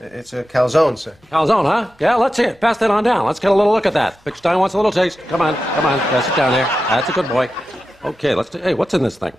It's a calzone, sir. Calzone, huh? Yeah, let's see it. Pass that on down. Let's get a little look at that. Big Stein wants a little taste. Come on, come on. Pass it down there. That's a good boy. Okay, let's. Do, hey, what's in this thing?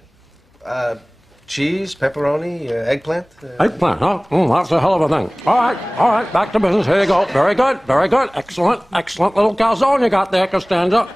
Cheese, pepperoni, uh, eggplant. Uh, Eggplant, huh? Mm, that's a hell of a thing. All right, all right. Back to business. Here you go. Very good, very good. Excellent, excellent little calzone you got there, Costanza.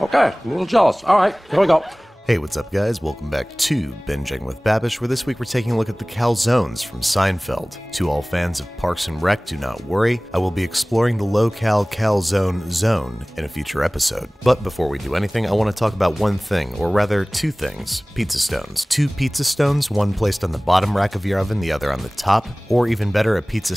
Okay, I'm a little jealous. All right, here we go. Hey, what's up, guys? Welcome back to Binging with Babish, where this week we're taking a look at the calzones from Seinfeld. To all fans of Parks and Rec, do not worry, I will be exploring the low-cal calzone zone in a future episode. But before we do anything, I want to talk about one thing, or rather two things. Pizza stones. Two pizza stones, one placed on the bottom rack of your oven, the other on the top, or even better, a pizza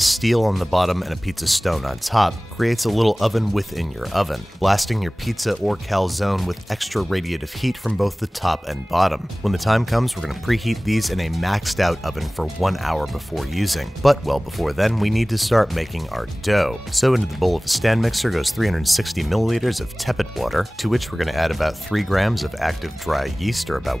steel on the bottom and a pizza stone on top, creates a little oven within your oven, blasting your pizza or calzone with extra radiative heat from both the top and bottom. When the time comes, we're going to preheat these in a maxed out oven for one hour before using. But well before then, we need to start making our dough. So into the bowl of a stand mixer goes 360 milliliters of tepid water, to which we're going to add about 3 grams of active dry yeast, or about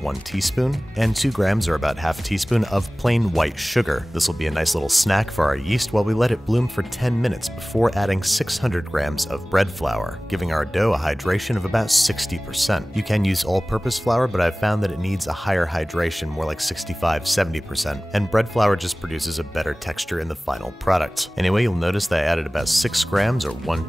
1 teaspoon, and 2 grams, or about half teaspoon, of plain white sugar. This will be a nice little snack for our yeast while we let it bloom for 10 minutes before adding 600 grams of bread flour, giving our dough a hydration of about 60%. You can use all-purpose flour, but I've found that it needs a higher hydration, more like 65-70%, and bread flour just produces a better texture in the final product. Anyway, you'll notice that I added about 6 grams or 1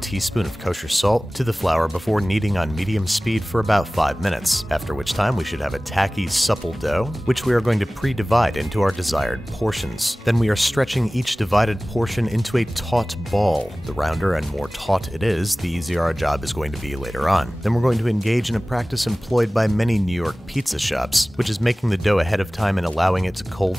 teaspoon of kosher salt to the flour before kneading on medium speed for about 5 minutes, after which time we should have a tacky, supple dough, which we are going to pre-divide into our desired portions. Then we are stretching each divided portion into a taut ball. The rounder and more taut it is, the easier our job is going to be later on. Then we're going to engage in a practice employed by many New York pizza shops, which is making the dough ahead of time and allowing it to cold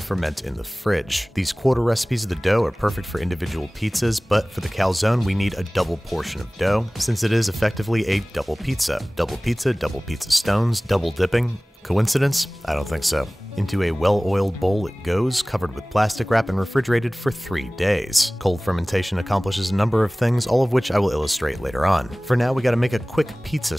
ferment in the fridge. These quarter recipes of the dough are perfect for individual pizzas, but for the calzone we need a double portion of dough, since it is effectively a double pizza. Double pizza, double pizza stones, double dipping. Coincidence? I don't think so. Into a well oiled bowl it goes, covered with plastic wrap and refrigerated for three days. Cold fermentation accomplishes a number of things, all of which I will illustrate later on. For now, we gotta make a quick pizza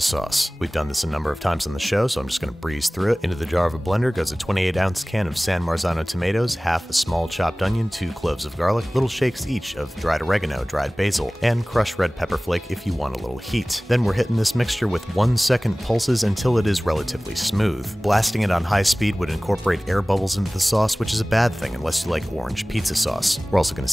sauce. We've done this a number of times on the show, so I'm just gonna breeze through it. Into the jar of a blender goes a 28 ounce can of San Marzano tomatoes, half a small chopped onion, two cloves of garlic, little shakes each of dried oregano, dried basil, and crushed red pepper flake if you want a little heat. Then we're hitting this mixture with one second pulses until it is relatively smooth. Blasting it on high speed would incorporate air bubbles into the sauce, which is a bad thing unless you like orange pizza sauce. We're also going to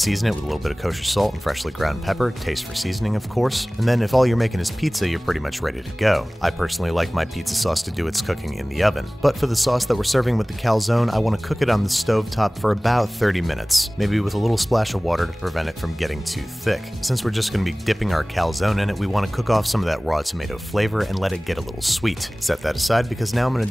season it with a little bit of kosher salt and freshly ground pepper, taste for seasoning, of course. And then if all you're making is pizza, you're pretty much ready to go. I personally like my pizza sauce to do its cooking in the oven. But for the sauce that we're serving with the calzone, I want to cook it on the stove top for about 30 minutes, maybe with a little splash of water to prevent it from getting too thick. Since we're just going to be dipping our calzone in it, we want to cook off some of that raw tomato flavor and let it get a little sweet. Set that aside because now I'm going to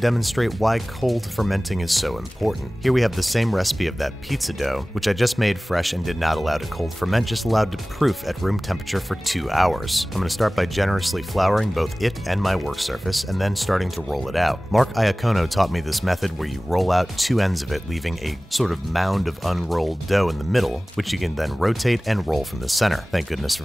demonstrate why cold fermenting is so important. Here we have the same recipe of that pizza dough, which I just made fresh and did not allow to cold ferment, just allowed to proof at room temperature for two hours. I'm going to start by generously flouring both it and my work surface, and then starting to roll it out. Mark Iacono taught me this method where you roll out two ends of it, leaving a sort of mound of unrolled dough in the middle, which you can then rotate and roll from the center. Thank goodness for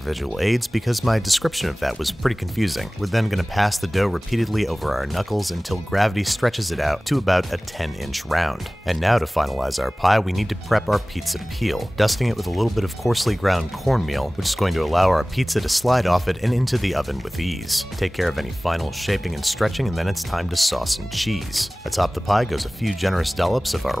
visual aids, because my description of that was pretty confusing. We're then going to pass the dough repeatedly over our knuckles until gravity stretches it out to about a 10 inch round. And now to finalize our pie, we need to prep our pizza peel, dusting it with a little bit of coarsely ground cornmeal, which is going to allow our pizza to slide off it and into the oven with ease. Take care of any final shaping and stretching, and then it's time to sauce and cheese. Atop the pie goes a few generous dollops of our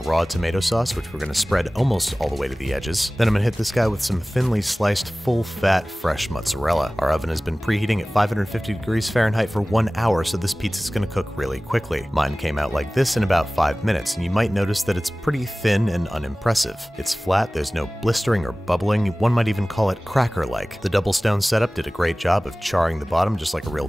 raw tomato sauce, which we're going to spread almost all the way to the edges. Then I'm going to hit this guy with some thinly sliced, full-fat, fresh mozzarella. Our oven has been preheating at 550 degrees Fahrenheit for one hour, so this pizza is going to cook really quickly. Mine came out like this in about five minutes, and you might notice that it's pretty thin and unimpressive. It's flat, there's no blistering or bubbling, one might even call it cracker-like. The double stone setup did a great job of charring the bottom just like a real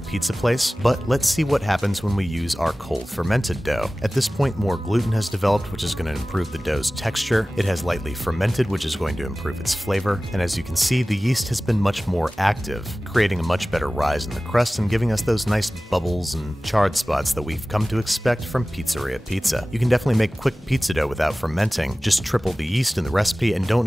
pizza place, but let's see what happens when we use our cold fermented dough. At this point, more gluten has developed, which is going to improve the dough's texture. It has lightly fermented, which is going to improve its flavor, and as you can see, the yeast has been much more active, creating a much better rise in the crust and giving us those nice bubbles and charred spots that we've come to expect from pizzeria pizza. You can definitely definitely make quick pizza dough without fermenting. Just triple the yeast in the recipe and don't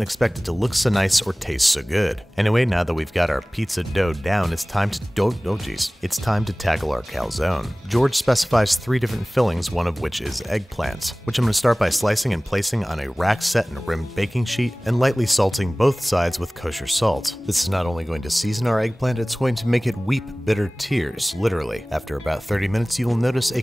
expect it to look so nice or taste so good. Anyway, now that we've got our pizza dough down, it's time to oh, oh geez, it's time to tackle our calzone. George specifies three different fillings, one of which is eggplants, which I'm going to start by slicing and placing on a rack set in rimmed baking sheet and lightly salting both sides with kosher salt. This is not only going to season our eggplant, it's going to make it weep bitter tears, literally. After about 30 minutes, you will notice a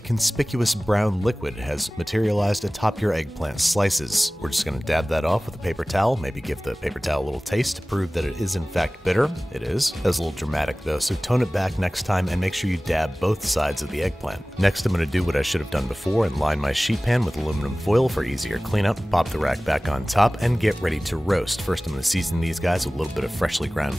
conspicuous brown liquid has materialized atop your eggplant slices. We're just going to dab that off with a paper towel, maybe give the paper towel a little taste to prove that it is in fact bitter. It is. That was a little dramatic though, so tone it back next time and make sure you dab both sides of the eggplant. Next, I'm going to do what I should have done before and line my sheet pan with aluminum foil for easier cleanup, pop the rack back on top, and get ready to roast. First, I'm going to season these guys with a little bit of freshly ground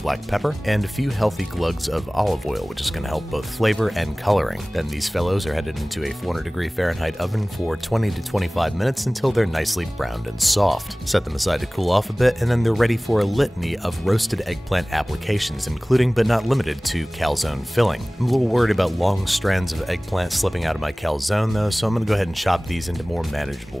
black pepper and a few healthy glugs of olive oil, which is going to help both flavor and coloring. Then these fellows are headed into a 400 degree Fahrenheit oven for 20 to 25 minutes until they're nicely browned and soft. Set them aside to cool off a bit, and then they're ready for a litany of roasted eggplant applications, including but not limited to calzone filling. I'm a little worried about long strands of eggplant slipping out of my calzone though, so I'm to go ahead and chop these into more manageable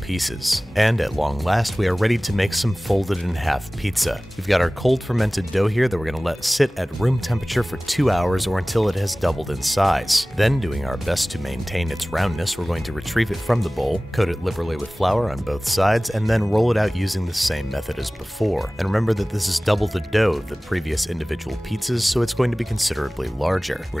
pieces. And at long last, we are ready to make some folded in half pizza. We've got our cold fermented dough here that we're going to let sit at room temperature for two hours or until it has doubled in size. Then, doing our best to maintain its roundness, we're going to retrieve it from the bowl, coat it liberally with flour on both sides, and then roll it out using the same method as before. And remember that this is double the dough of the previous individual pizzas, so it's going to be considerably larger. We're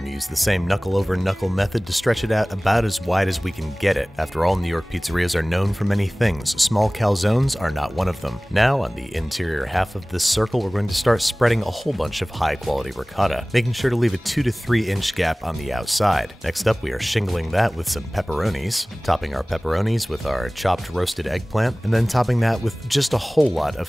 going to use the same knuckle over knuckle method to stretch it out about as wide as we can get it. After all, New York pizzerias are known for many things. Small calzones are not one of them. Now, on the interior half of this circle, we're going to start spreading a whole bunch of high quality ricotta, making sure to leave a 2 to 3 inch gap on the outside. Next up, we are shingling that with some pepperonis, topping our pepperonis with our chopped roasted eggplant, and then topping that with just a whole lot of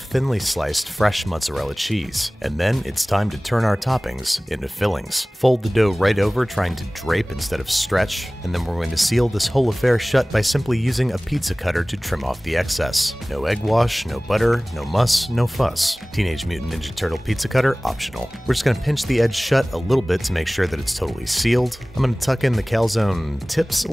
thinly sliced fresh mozzarella cheese. And then it's time to turn our toppings into fillings. Fold the dough right over, trying to drape instead of stretch, and then we're going to seal this whole affair shut by simply using a pizza cutter to trim off the excess. No egg wash, no butter, no muss, no fuss. Teenage Mutant Ninja Turtle pizza cutter optional. We're just going to pinch the edge shut a little bit to make sure that it's totally sealed. I'm going to tuck in the calzone tips a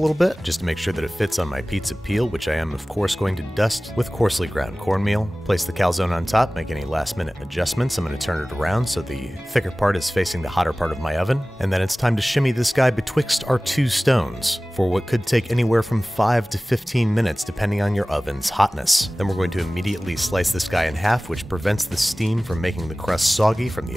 little bit just to make sure that it fits on my pizza peel, which I am of course going to dust with coarsely ground cornmeal. Place the calzone on top, make any last minute adjustments. I'm going to turn it around so the thicker part is facing the hotter part of my oven. And then it's time to shimmy this guy betwixt our two stones for what could take anywhere from 5 to 15 minutes depending on your oven's hotness. Then we're going to immediately slice this guy in half, which prevents the steam from making the crust soggy from the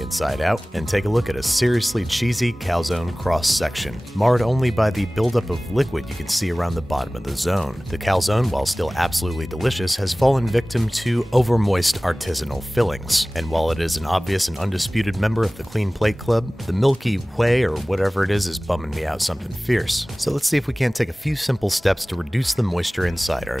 inside out, and take a look at a seriously cheesy calzone cross section, marred only by the buildup of liquid you can see around the bottom of the zone. The calzone, while still absolutely delicious, has fallen victim to overmoist artisanal fillings, and while it is an obvious and undisputed member of the Clean Plate Club, the Milky Way or whatever it is is bumming me out something fierce. So let's see if we can't take a few simple steps to reduce the moisture inside our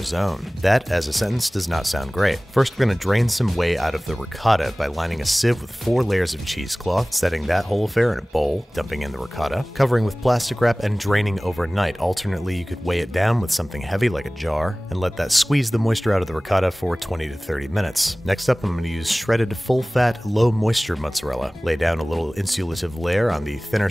zone. That, as a sentence, does not sound great. First, we're going to drain some whey out of the ricotta by lining a sieve with four layers of cheesecloth, setting that whole affair in a bowl, dumping in the ricotta, covering with plastic wrap, and draining overnight. Alternately, you could weigh it down with something heavy like a jar, and let that squeeze the moisture out of the ricotta for 20 to 30 minutes. Next up, I'm going to use shredded full fat, low moisture mozzarella. Lay down a little insulative layer on the thinner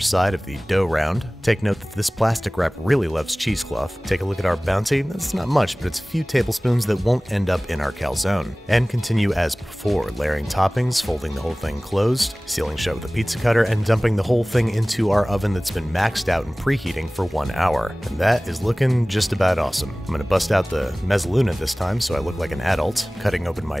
side of the dough round. Take note that this plastic wrap really loves cheesecloth. Take a look at our bounty. That's not much, but it's a few tablespoons that won't end up in our calzone. And continue as before, layering toppings, folding the whole thing closed, sealing shut with a pizza cutter, and dumping the whole thing into our oven that's been maxed out and preheating for one hour. And that is looking just about awesome. I'm gonna bust out the mezzaluna this time so I look like an adult, cutting open my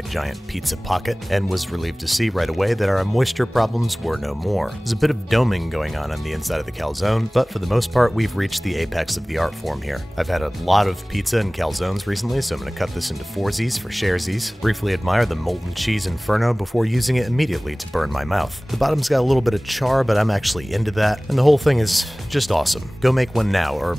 giant pizza pocket, and was relieved to see right away that our moisture problems were no more. There's a bit of doming going on on the inside of the calzone, but for the most part, we've reached the apex of the art form here. I've had a lot of pizza and calzones recently, so I'm gonna cut this into foursies for sharesies, briefly admire the molten cheese inferno before using it immediately to burn my mouth. The bottom's got a little bit of char, but I'm actually into that, and the whole thing is just awesome. Go make one now, or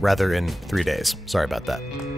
rather in three days. Sorry about that.